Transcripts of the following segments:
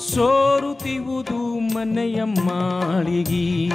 ಸೋರುತ್ತಿರುವುದು ಮನೆಯ ಮಾಳಿಗಿ.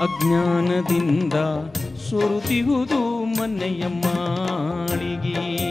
ಅಜ್ಞಾನದಿಂದ ಸೋರುತ್ತಿವುದು ಮನೆಯ ಮಾಳಿಗಿ.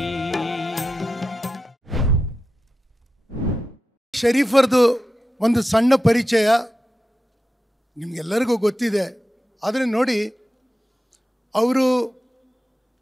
ಶರೀಫರ್ದು ಒಂದು ಸಣ್ಣ ಪರಿಚಯ ನಿಮಗೆಲ್ಲರಿಗೂ ಗೊತ್ತಿದೆ. ಆದರೆ ನೋಡಿ, ಅವರು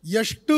ಎಷ್ಟು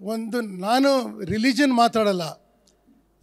ಒಂದು, ನಾನು ರಿಲಿಜನ್ ಮಾತಾಡಲ್ಲ.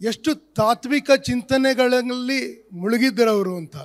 ಎಷ್ಟು ತಾತ್ವಿಕ ಚಿಂತನೆಗಳಲ್ಲಿ ಮುಳುಗಿದ್ದರವರು ಅಂತ.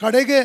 ಕಡೆಗೆ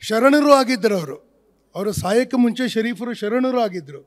ಶರಣರು ಆಗಿದ್ದರು ಅವರು. ಅವರು ಸಾಯಕ್ಕೆ ಮುಂಚೆ ಶರೀಫರು ಶರಣರು ಆಗಿದ್ದರು.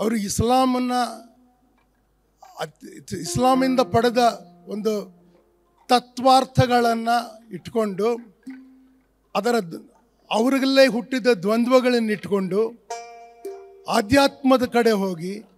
ಅವರು ಇಸ್ಲಾಮನ್ನು ಇಸ್ಲಾಮಿಂದ ಪಡೆದ ಒಂದು ತತ್ವಾರ್ಥಗಳನ್ನು ಇಟ್ಕೊಂಡು, ಅದರ ಅವರಿಗಲ್ಲೇ ಹುಟ್ಟಿದ ದ್ವಂದ್ವಗಳನ್ನು ಇಟ್ಕೊಂಡು ಆಧ್ಯಾತ್ಮದ ಕಡೆ ಹೋಗಿ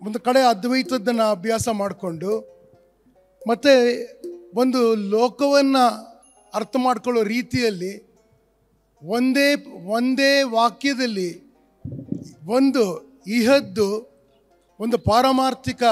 ಒಂದು ಕಡೆ ಅದ್ವೈತದ್ದನ್ನು ಅಭ್ಯಾಸ ಮಾಡಿಕೊಂಡು ಮತ್ತು ಒಂದು ಲೋಕವನ್ನು ಅರ್ಥ ಮಾಡ್ಕೊಳ್ಳೋ ರೀತಿಯಲ್ಲಿ ಒಂದೇ ಒಂದೇ ವಾಕ್ಯದಲ್ಲಿ ಒಂದು ಇಹದ್ದು, ಒಂದು ಪಾರಮಾರ್ಥಿಕ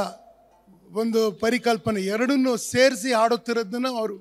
ಒಂದು ಪರಿಕಲ್ಪನೆ ಎರಡನ್ನೂ ಸೇರಿಸಿ ಹಾಡುತ್ತಿರೋದನ್ನು ಅವರು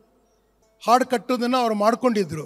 ಹಾಡು ಕಟ್ಟೋದನ್ನು ಅವ್ರು ಮಾಡ್ಕೊಂಡಿದ್ರು.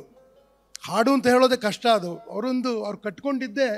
ಹಾಡು ಅಂತ ಹೇಳೋದೇ ಕಷ್ಟ ಅದು. ಅವರೊಂದು, ಅವ್ರು ಕಟ್ಕೊಂಡಿದ್ದೇ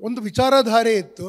ಒಂದು ವಿಚಾರಧಾರೆ ಇತ್ತು.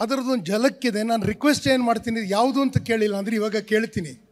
ಅದರದ್ದೊಂದು ಜಲಕ್ಕಿದೆ. ನಾನು ರಿಕ್ವೆಸ್ಟ್ ಏನು ಮಾಡ್ತೀನಿ? ಯಾವುದು ಅಂತ ಕೇಳಿಲ್ಲ. ಅಂದರೆ ಇವಾಗ ಕೇಳ್ತೀನಿ.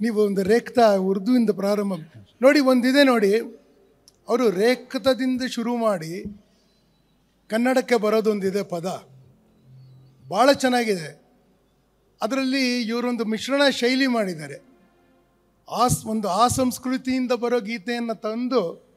ನೀವು ಒಂದು ರೇಖತ ಉರ್ದುವಿಂದ ಪ್ರಾರಂಭ ನೋಡಿ, ಒಂದಿದೆ ನೋಡಿ. ಅವರು ರೇಖತದಿಂದ ಶುರು ಮಾಡಿ ಕನ್ನಡಕ್ಕೆ ಬರೋದೊಂದಿದೆ ಪದ. ಭಾಳ ಚೆನ್ನಾಗಿದೆ. ಅದರಲ್ಲಿ ಇವರೊಂದು ಮಿಶ್ರಣ ಶೈಲಿ ಮಾಡಿದ್ದಾರೆ. ಆ ಒಂದು ಆ ಸಂಸ್ಕೃತಿಯಿಂದ ಬರೋ ಗೀತೆಯನ್ನು ತಂದು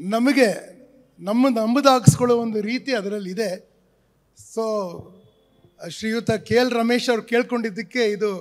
ನಮಗೆ ನಮ್ಮ ನಂಬದಾಗಿಸ್ಕೊಳ್ಳೋ ಒಂದು ರೀತಿ ಅದರಲ್ಲಿದೆ. ಸೊ ಶ್ರೀಯುತ ಕೆ ಎಲ್ ರಮೇಶ್ ಅವ್ರು ಕೇಳ್ಕೊಂಡಿದ್ದಕ್ಕೆ ಇದು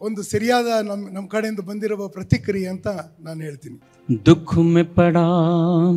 ಒಂದು ಸರಿಯಾದ ನಮ್ಮ ನಮ್ಮ ಕಡೆಯಿಂದ ಬಂದಿರುವ ಪ್ರತಿಕ್ರಿಯೆ ಅಂತ ನಾನು ಹೇಳ್ತೀನಿ दुख में पड़ा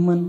मन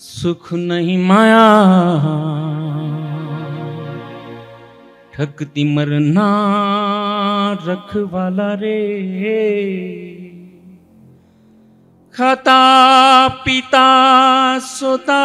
सुख नहीं माया ठकती मरना रखवाला रे खाता पीता सोता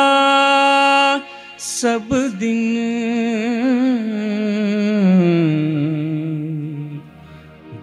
सब दिन।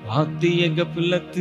भागती ये गफलत।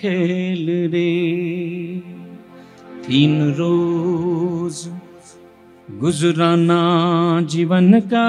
खेल रे। तीन रोज गुजराना जीवन का।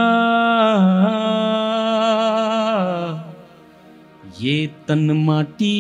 ये तन माटी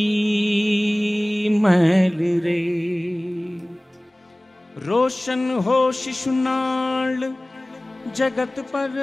मैल रे। रोशन हो शिशुनाल जगत पर।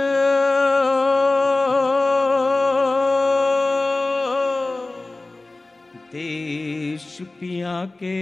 देश पिया के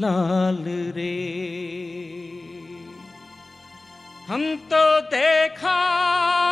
लाल रे। हम तो देखा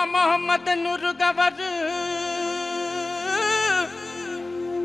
मोहम्मद नुरगवर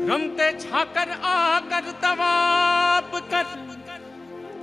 रमते छाकर आकर तवाब कर।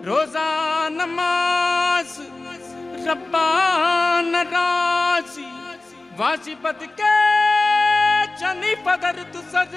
रोजा नमाज़ रब्बान राज़ी वाजिबत के चनी पदर तुसर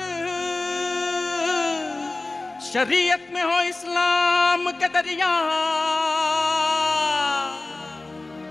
शरीयत में हो इस्लाम के दरिया।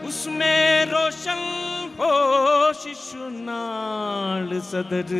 उसमें रोशन हो शिशुनाल सदर।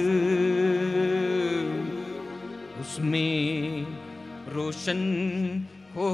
उसमें रोशन हो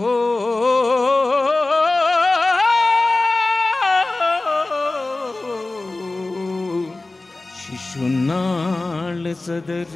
शिशुनाल सदर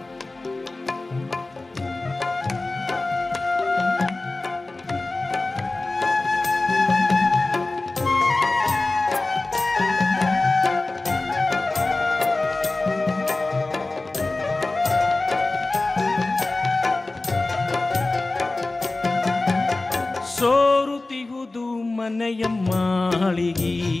ಮನೆಯ ಮಾಳಿಗಿ.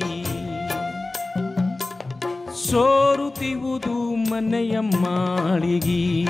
ಸೋರುತ್ತಿವುದು ಮನೆಯ ಮಾಳಿಗಿ.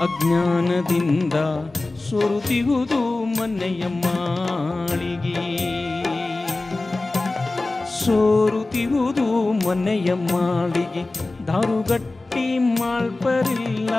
ಅಜ್ಞಾನದಿಂದ ಸೋರುತ್ತಿವುದು ಮನೆಯ ಮಾಳಿಗಿ. ಸೋರುತ್ತಿವುದು ಮನೆಯ ಮಾಳಿಗೆ. ದಾರುಗಟ್ಟಿ ಮಾಳ್ಪರಿಲ್ಲ.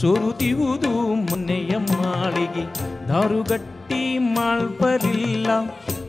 ಸೋರುತ್ತಿವುದು ಮನೆಯ ಮಾಳಿಗೆ. ದಾರುಗಟ್ಟಿ ಮಾಳ್ಪರಿಲ್ಲ.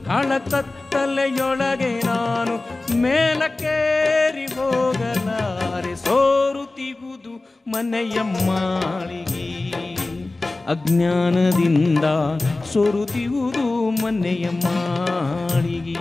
ಕತ್ತಲೆಯೊಳಗೆ ನಾನು ಮೇಲಕ್ಕೇರಿ ಹೋಗಲಾರೆ ಸೋರುತ್ತಿರುವುದು ಮನೆಯ ಮಾಳಿಗೆ. ಅಜ್ಞಾನದಿಂದ ಸೋರುತ್ತಿರುವುದು ಮನೆಯ ಮಾಳಿಗೆ.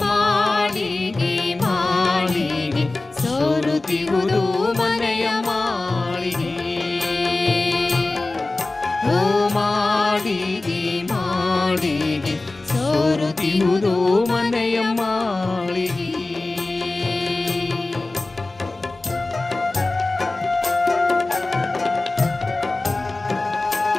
ಮಾಳಿಗೆ ಮಾಳಿಗೆ ಸೋರುತ್ತಿರುವುದು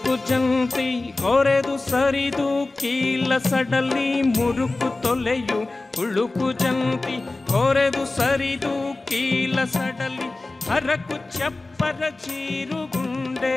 ಹುಳುಕು ಜಂತಿ ಕೊರೆದು ಸರಿದು, ಕೀಲ ಸಡಲಿ ಮುರುಕು ತೊಲೆಯು ಹುಳುಕು ಜಂತಿ ಕೊರೆದು ಸರಿದು, ಕೀಲ ಸಡಲಿ ಹರಕು ಚಪ್ಪರ ಚೀರುಗುಂಡೆ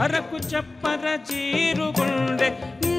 ಹರಕು ಚಪ್ಪರ ಚೀರುಗುಂಡೆ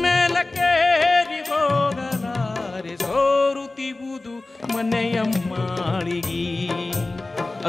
ಮೇಲಕೇರಿ ಹೋಗಲಾರೆ ಸೋರುತ್ತಿವುದು ಮನೆಯ ಮಾಳಿಗೆ.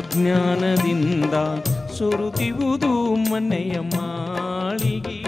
ಅಜ್ಞಾನದಿಂದ ಸೊರುತ್ತಿರುವುದು ಮನೆಯ ಮಾಳಿಗೆ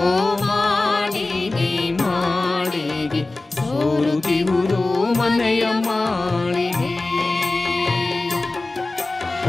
ಓ ಮಾಳಿಗೆ ಮಾಳಿಗೆ ಸೋರುತ್ತಿರುವುದು ಮನೆಯ ಮಾಳಿಗೆ.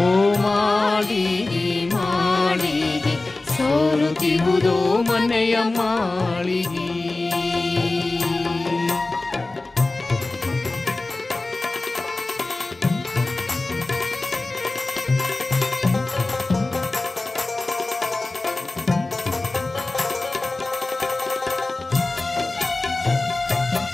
ಓ ಮಾಳಿಗೆ ಮಾಳಿಗೆ ಸೋರುತ್ತಿರುವುದು ಮನೆಯ ಮಾಳಿಗೆ.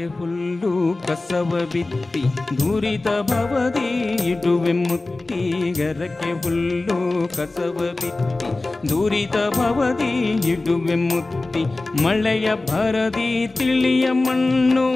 ಗರಕ್ಕೆ ಹುಲ್ಲು ಕಸವ ಬಿತ್ತಿ, ದೂರಿದ ಭವದಿ ಇಡುವೆ ಮುತ್ತಿ, ಗರಕ್ಕೆ ಹುಲ್ಲು ಕಸವ ಬಿತ್ತಿ ದುರಿತ ಭವದಿ ಇಡುವೆ ಮುತ್ತಿ, ಮಳೆಯ ಭರದಿ ತಿಳಿಯ ಮಣ್ಣು,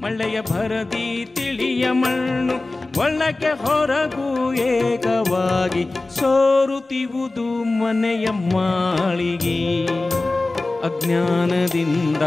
ಮಳೆಯ ಭರದಿ ತಿಳಿಯ ಮಣ್ಣು ಒಳ್ಳಕ್ಕೆ ಹೊರಗು ಏಕವಾಗಿ ಸೋರುತ್ತಿವುದು ಮನೆಯ ಮಾಳಿಗೆ. ಅಜ್ಞಾನದಿಂದ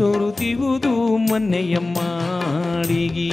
ಸೋರುತ್ತಿರುವುದು ಮನೆಯ ಮಾಡಿಗಿ.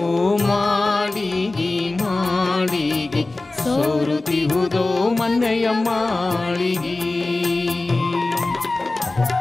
ಓ ಮಾಡಿಗಿ ಮಾಡಿಗಿ ಸೋರುತ್ತಿರುವುದೋ ಮನೆಯ ಮಾಡಿಗಿ.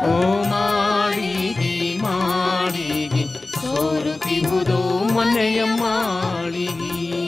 ಓ ಮಾಡಿಗಿ ಮಾಡಿಗಿ ಸೋರುತ್ತಿರುವುದೋ ಮನೆಯ ಮಾಳಿಗೆ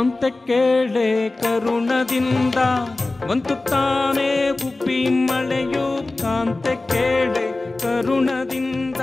ಕಾಂತ ಕೇಳೆ ಕರುಣದಿಂದ ಒಂದು ತಾನೇ ಉಪ್ಪಿ ಮಳೆಯು ಕಾಂತ ಕೇಳೆ ಕರುಣದಿಂದ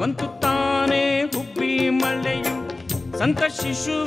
ಒಂದು ತಾನೇ ಉಪ್ಪಿ ಮಳೆಯು ಸಂತ ಶಿಶುವಿನಾಡದೀಶ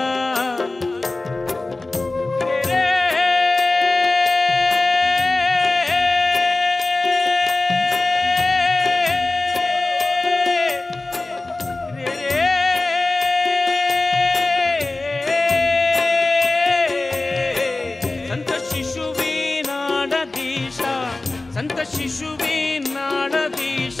ಸಂತ ಶಿಶುವೇ ನಾಡದೀಶ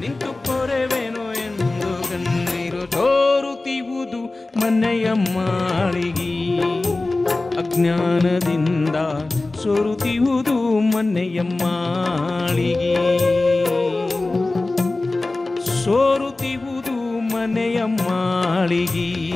ನಿಂತು ಕೊರೆವೆನು ಎಂದು ಕಣ್ಣೀರು ತೋರುತ್ತಿವುದು ಮನೆಯ ಮಾಳಿಗೆ. ಅಜ್ಞಾನದಿಂದ ಸೋರುತ್ತಿರುವುದು ಮನೆಯ ಮಾಳಿಗೆ. ಸೋರುತ್ತಿವುದು ಮನೆಯ ಮಾಳಿಗೆ.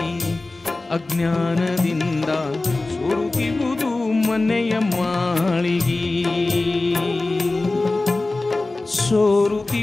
ಅಜ್ಞಾನದಿಂದ ಸೋರುತ್ತಿರುವುದು ಮನೆಯ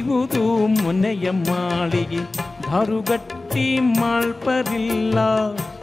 ಸೋರುತ್ತಿರುವುದು ಮನೆಯ ಮಾಳಿಗೆ. ದಾರುಗಟ್ಟಿ ಮಾಳ್ಪರಿಲ್ಲ,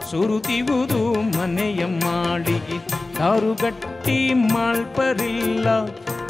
ಸುರುತಿವುದು ಮನೆಯ ಮಾಳಿಗೆ. ದಾರುಗಟ್ಟಿ ಮಾಳ್ಪರಿಲ್ಲ,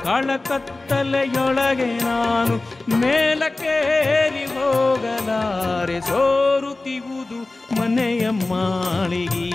ಕಳಕತ್ತಲೆಯೊಳಗೆ ನಾನು ಮೇಲಕ್ಕೇರಿ ಹೋಗಲಾರೆ, ಸೋರುತಿವುದು ಮನೆಯ ಮಾಳಿಗೆ.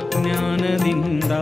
ಅಜ್ಞಾನದಿಂದ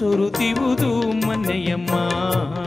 ಸುರುತಿವುದು ಮನೆಯ ಮಾಳಿಗೆ